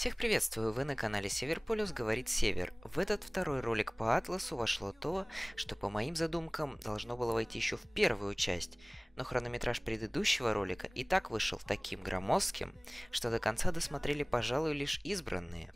Всех приветствую, вы на канале Северполюс говорит Север. В этот второй ролик по Атласу вошло то, что по моим задумкам должно было войти еще в первую часть, но хронометраж предыдущего ролика и так вышел таким громоздким, что до конца досмотрели, пожалуй, лишь избранные.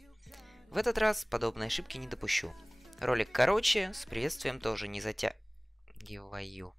В этот раз подобной ошибки не допущу. Ролик короче, с приветствием тоже не затягиваю.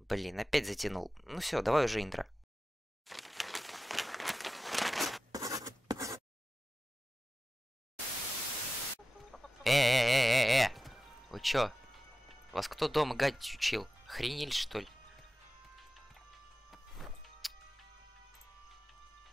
Блин, опять затянул. Ну все, давай уже интро. Э-э-э-э-э! Вы чё? Вас кто дома гадить учил? Охренели, что ли?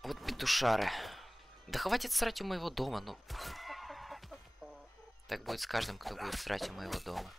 Вот петушары. Да хватит срать у моего дома, ну. Так будет с каждым, кто будет срать у моего дома.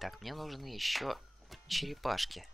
Так, мне нужны еще черепашки.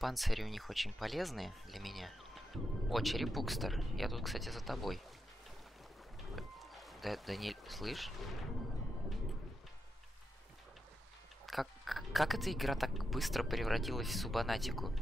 Панцири у них очень полезные для меня. О, черепукстер. Я тут, кстати, за тобой. Да, Даниэль, слышь? Как, как эта игра так быстро превратилась в субанатику?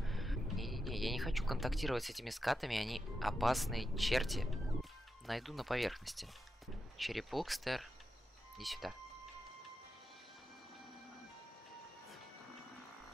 Не-не-не, я не хочу контактировать с этими скатами, они опасные черти. Найду на поверхности. Черепукстер. Иди сюда.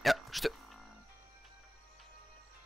А, что?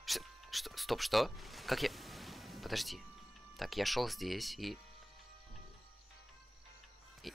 Что? Что? Стоп, что? Как я... Подожди. Так, я шел здесь и... И...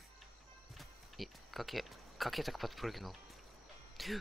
И... Как я... Как я так подпрыгнул?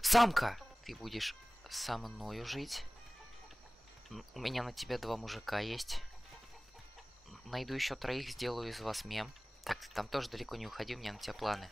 Самка! Ты будешь со мною жить. У меня на тебя два мужика есть. Найду еще троих, сделаю из вас мем. Так, ты там тоже далеко не уходи, у меня на тебя планы.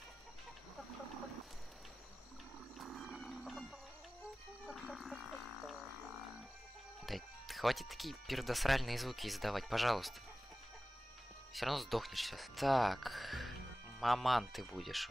Да хватит такие пердосральные звуки издавать, пожалуйста. Все равно сдохнешь сейчас. Так, маман ты будешь.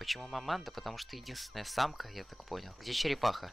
Почему маман? Да потому что единственная самка, я так понял. Где черепаха?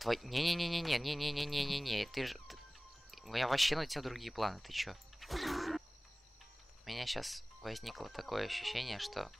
Твой... Не-не-не-не-не, не-не-не-не-не-не, ты же... Ты... Меня вообще на тебя другие планы, ты чё? У меня сейчас возникло такое ощущение, что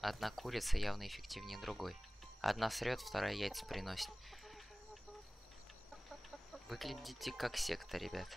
одна курица явно эффективнее другой. Одна срет, вторая яйца приносит. Выглядите как секта, ребят.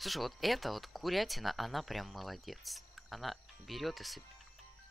Слушай, вот эта вот курятина, она прям молодец. Она берет и сып...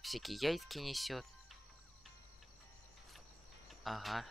всякие яйки несет. Ага.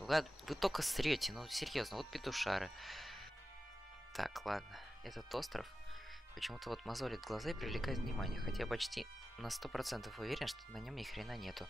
Ладно, вы только срете, ну серьезно, вот петушары. Так, ладно. Этот остров почему-то вот мозолит глаза и привлекает внимание, хотя почти на сто процентов уверен, что на нем ни хрена нету.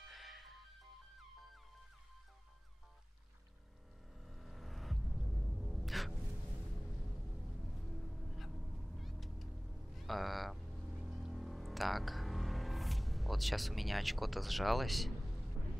Сейчас очко-то сжалось.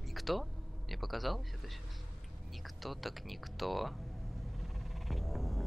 Никто? Мне показалось это сейчас? Никто так никто.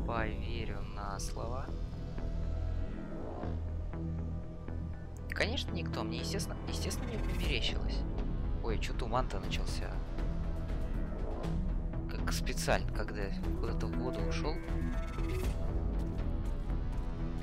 Поверю на слова. Конечно, никто. Мне, естественно, естественно, не померещилось. Ой, что туман-то начался? Как специально, когда куда-то в воду ушел.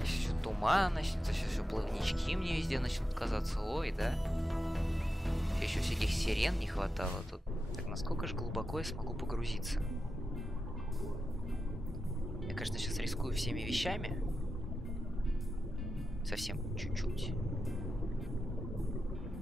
Еще туман начнется, сейчас все плавнички мне везде начнут казаться. Ой, да? Еще всяких сирен не хватало тут. Так, насколько же глубоко я смогу погрузиться? Я, конечно, сейчас рискую всеми вещами. Совсем чуть-чуть.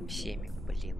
Всеми, блин.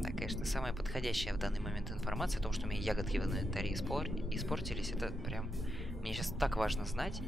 Да, конечно, самая подходящая в данный момент информация о том, что у меня ягодки в инвентаре испор... испортились, это прям... Мне сейчас так важно знать.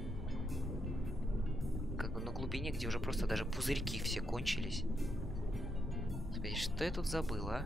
Глубине, где уже просто даже пузырьки все кончились. Господи, что я тут забыл, а?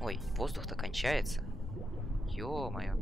Ой, воздух-то кончается. Ё-моё.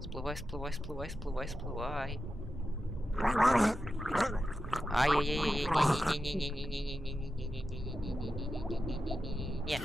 Всплывай, всплывай, всплывай, всплывай, всплывай. Ай-яй-яй-яй, не-не-не-не-не-не-не-не-не-не-не-не-не-не-не-не-не-не-не-не.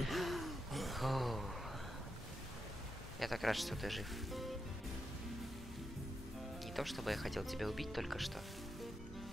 То, чтобы я хотел тебя убить только что.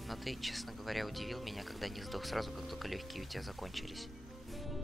Но ты, честно говоря, удивил меня, когда не сдох сразу, как только легкие у тебя закончились.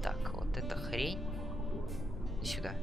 Так, вот эта хрень. Сюда.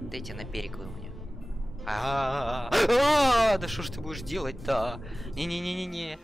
Дайте на берег выманю. А, да что ж ты будешь делать-то? Не-не-не-не-не.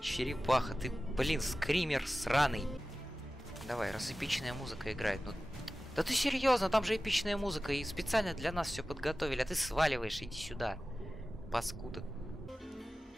Черепаха, ты, блин, скример сраный. Давай, раз эпичная музыка играет, ну Да ты серьезно, там же эпичная музыка, и специально для нас все подготовили, а ты сваливаешь, иди сюда. Паскуда.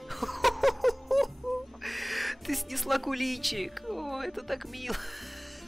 Ты снесла куличик. О, это так мило.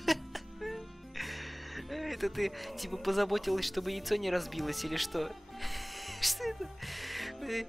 Это ты, типа, позаботилась, чтобы яйцо не разбилось или что? Что это? Э,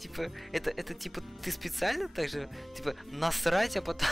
типа, это, это, типа, ты специально так же, типа, насрать, а потом...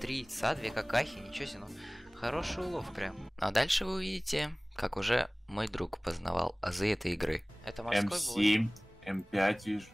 Три яйца, две какахи, ничего себе, ну, хороший улов прям. А дальше вы увидите, как уже мой друг познавал азы этой игры. Это морской М7, М5 вижу.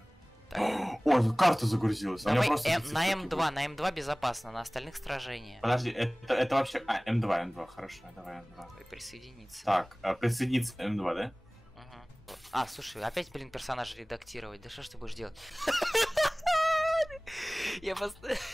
О, карта загрузилась. Давай просто М, на М2, на М2 безопасно, на остальных сражения. Подожди, это, это вообще... А, М2, М2, хорошо, давай М2. И присоединиться. Так, а, присоединиться М2, да? Угу. А, слушай, опять, блин, персонажа редактировать. Да что ж ты будешь делать? Я просто...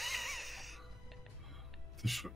Ты шо?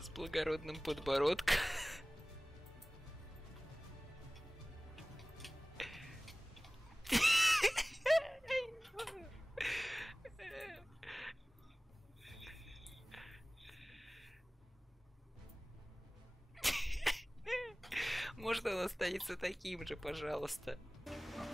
С благородным подбородком. Может он останется таким же, пожалуйста.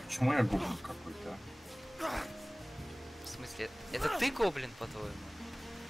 Почему я гоблин какой-то? В смысле, это ты гоблин, по-твоему?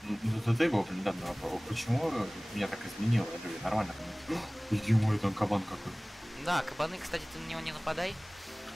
Ну, это ты гоблин, да, но почему меня так изменило? Я говорю, нормально. Иди мой там кабан какой. Да, кабаны, кстати, ты на него не нападай,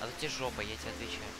а то тебе жопа, я тебе отвечаю.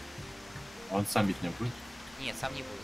Он сам бить не будет? Нет, сам не будет.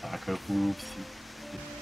Так, пупси.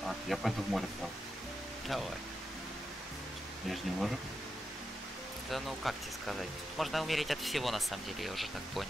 Так, я пойду в море там. Давай. Я же не могу. Да ну как тебе сказать? Можно умереть от всего на самом деле, я уже так понял.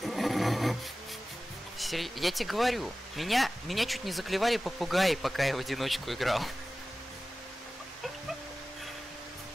Сери... Я тебе говорю, меня, меня чуть не заклевали попугаи, пока я в одиночку играл.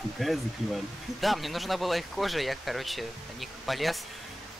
Попугаи заклевали? Да, мне нужна была их кожа, я, короче, на них полез.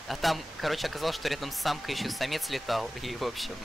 А там, короче, оказалось, что рядом с самкой еще самец летал, и в общем...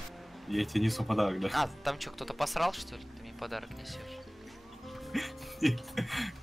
Я тебе несу подарок, да? А, там что, кто-то посрал, что ли? Ты мне подарок несешь?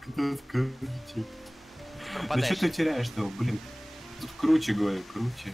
Кто круче? Да что ты теряешь-то, блин? Тут круче, говорю, круче.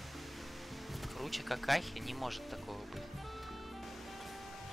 Круче какахи не может такого быть.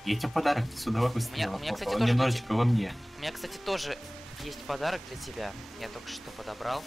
Я тебе подарок сюда выпустил. У меня, у меня кстати, Он тоже немножечко во мне. У меня, кстати, тоже есть подарок для тебя. Я только что подобрал.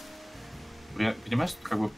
Я, понимаешь, как бы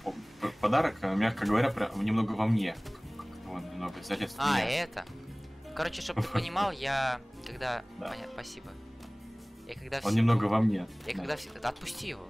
подарок, а, мягко говоря, прям немного во мне. Он немного залез А, это? Короче, чтобы ты понимал, я когда... Да. Понятно, спасибо. Я когда Он немного во мне. Я да. когда отпусти его.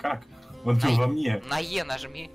Как? Он на... во мне. На Е нажми.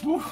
Чему?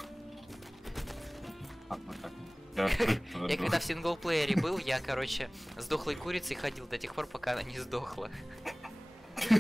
Я когда в синглплеере был, я, короче, с дохлой курицей ходил до тех пор, пока она не сдохла.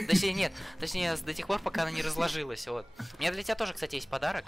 Точнее, нет, точнее, до тех пор, пока она не разложилась, вот. У меня для тебя тоже, кстати, есть подарок.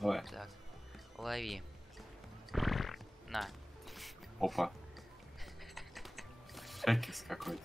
Давай. Так, лови. На. Опа. Шекис какой-то.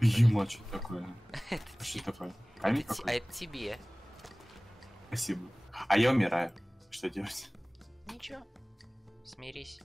Ема, что такое? Что такое? А это тебе. Спасибо. А я умираю. Что делать? Ничего. Смирись.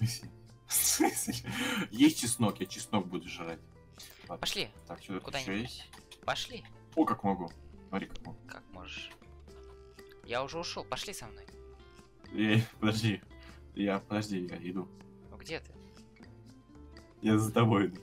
Есть чеснок, я чеснок буду жрать. Ладно. Пошли. Так, что Куда еще есть? Пошли. О, как могу. Смотри, как могу. Как можешь. Я уже ушел, пошли со мной. Эй, подожди. Я, подожди, я иду. Ну где ты? Я за тобой иду.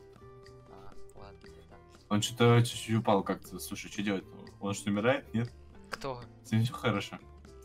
А, ладно, да. Он что-то чуть-чуть упал как-то. Слушай, что делать? Он что, умирает? Нет? Кто? Все хорошо.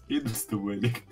Иду с тобой, Олег.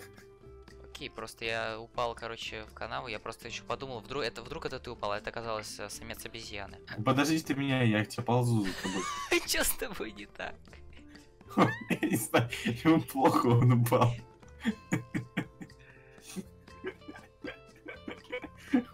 Окей, просто я упал, короче, в канаву, я просто еще подумал, вдруг это вдруг это ты упал, а это оказалось э, самец обезьяны. Подожди ты меня, я к тебе ползу за тобой. Че с тобой не так? Я не знаю, ему плохо, он упал.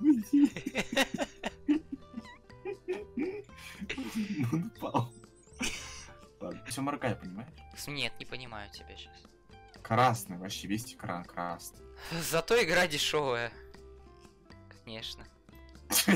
Уйди. Он упал. Ладно, все моргай, понимаешь? Нет, не понимаю тебя сейчас. Красный, вообще весь экран красный. Зато игра дешевая. Конечно.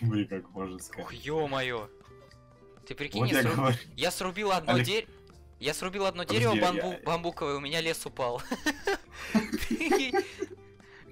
Блин, как можно сказать. Ох, ё-моё. Ты прикинь, вот я, я, сруб... я срубил одно Олег... дерево. Я срубил одно Подожди, дерево бамбу... я... бамбуковое, у меня лес упал.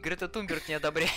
Грета Тумберг не одобряет.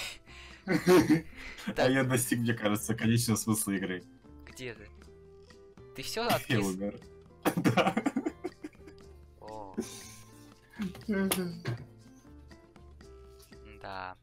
А я достиг, мне кажется, конечного смысла игры. Где ты? Ты все откис? Да. О, Да.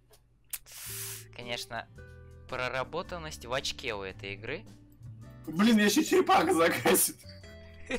Конечно, проработанность в очке у этой игры. Блин, я еще черепаха загасит.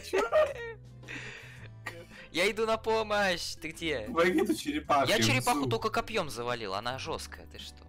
Я иду на помощь! Ты где? Ты черепаху. Я черепаху только копьем завалил, она жесткая, ты что?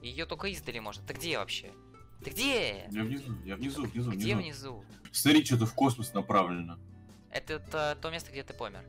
Ее только издали можно. Ты где вообще? Ты где? Я внизу, я внизу, внизу, Где внизу. внизу? Смотри, что-то в космос направлено. Это то, то место, где ты помер.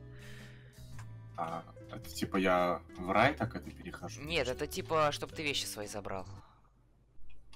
А, это типа я в рай так это перехожу? Нет, это типа, чтобы ты вещи свои забрал.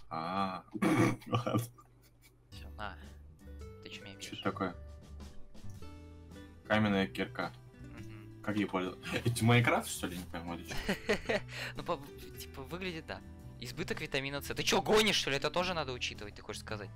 А, ладно. Все, на. Ты что меня Что такое? Каменная кирка. Как я понял? Это Майнкрафт, что ли, не пойму, или чё? Ну, типа, выглядит, да. Избыток витамина С. Ты чё, гонишь, что ли? Это тоже надо учитывать, ты хочешь сказать?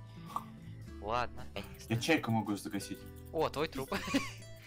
Ладно. я чайку могу загасить. О, твой труп.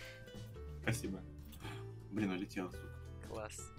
Спасибо. Блин, улетела, сука. Класс.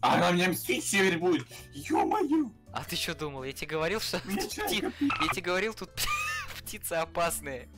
А она меня мстить север будет! Ё-моё! А ты что думал? Я тебе говорил, что... Пти- Я тебе говорил, тут птицы опасные.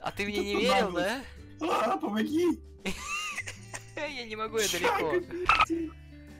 А ты мне не верил, да? А, помоги! Я не могу, я далеко.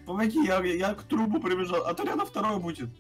Помоги, я, я к трубу прибежал, а то рядом второй будет.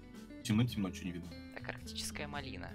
Темно-темно, что не видно. Так, арктическая малина.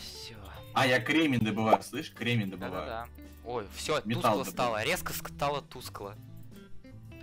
Все. А, я кремень добываю, слышь, кремень добываю. Да-да-да. Ой, все, Металл тускло добавил. стало. Резко стало тускло.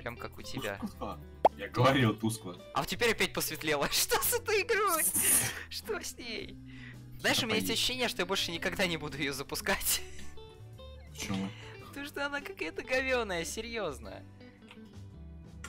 Прям как у тебя. Тускло. Я говорил тускло. А теперь опять посветлело. Что с этой игрой? Что с ней? Знаешь, у меня есть ощущение, что я больше никогда не буду ее запускать. Почему? Потому что она какая-то говёная, серьезно.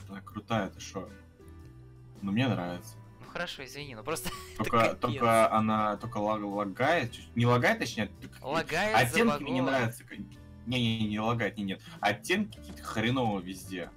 Она крутая, ты шо? Ну, мне нравится. Ну хорошо, извини, но просто Только, только она только лаг- лагает, не лагает, точнее, лагает, оттенки мне не нравятся. Не-не-не, не лагает, не, нет. Оттенки какие-то хреново везде.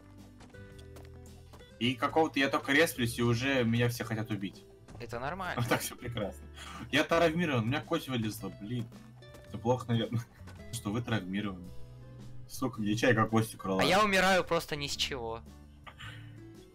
И какого-то я только респлюсь, и уже меня все хотят убить. Это нормально. А так все прекрасно. Я травмирован, у меня кость вылезла, блин. Это плохо, наверное. Что вы травмированы. Сука, мне чайка кость украла. А я умираю просто ни с чего.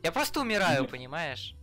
Я просто умираю, Нет. понимаешь?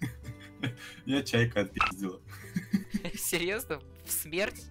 Я чайка отпиздила. Серьезно? В смерть?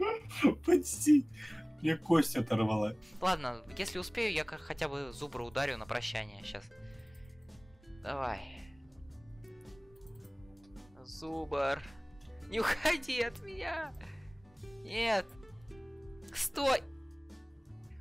Почти. Мне кость оторвала. Ладно, если успею, я как хотя бы зубра ударю на прощание сейчас. Давай. Зубр. Не уходи от меня. Нет. Стой.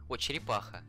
О, черепаха.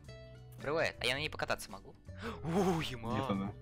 Прывает. А я на ней покататься могу. Уй, Нет, ма. она.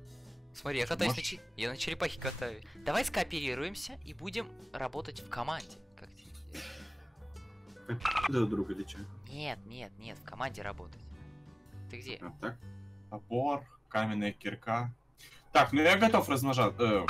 Смотри, я катаюсь на че- Я на черепахе катаюсь. Давай скооперируемся и будем работать в команде. Как тебе? Друг друга или что? Нет, нет, нет, в команде работать. Ты где? А, так. Топор, каменная кирка. Так, ну я готов размножаться. Э,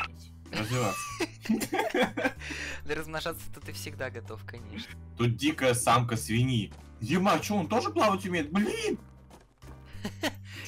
развиваться. Да размножаться-то ты всегда готов, конечно. Тут дикая самка свиньи. Ема, что, он тоже плавать умеет? Блин!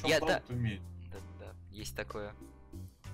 Я- умеет? Да-да, есть такое.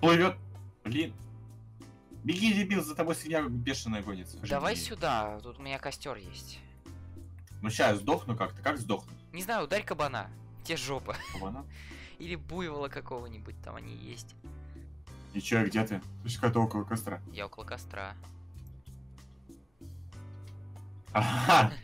Плывет. Блин. Беги, дебил, за тобой свинья бешеная гонится. Давай сюда, тут у меня костер есть. Ну сейчас сдохну как-то. Как сдохну? Не знаю, ударь кабана. Те жопа. Кабана? Или буйвола какого-нибудь, там они есть. И чё, где ты? Ты же какая-то около костра. Я около костра. Ага.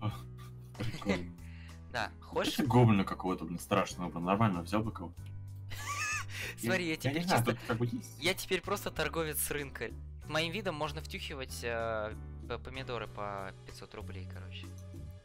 Прикольно. Да, хочешь? Это гоблина какого-то, блин, страшного, блин, нормально взял бы кого-то. Смотри, я теперь чисто... бы. Я теперь просто торговец с рынка. Моим видом можно втюхивать э, помидоры по 500 рублей, короче.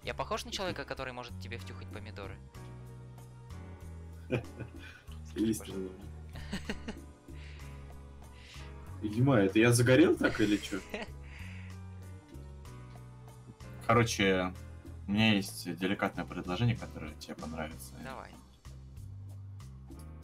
Я похож на человека, который может тебе втюхать помидоры? Истинно. Ема, это я загорел так или что? Короче, у меня есть деликатное предложение, которое тебе понравится. Давай.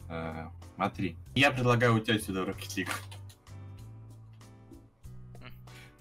Э, Смотри, я предлагаю уйти отсюда в Rocket League.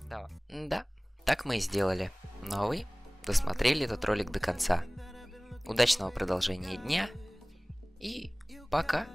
Давай. Да, так мы и сделали. Ну а вы досмотрели этот ролик до конца. Удачного продолжения дня и пока.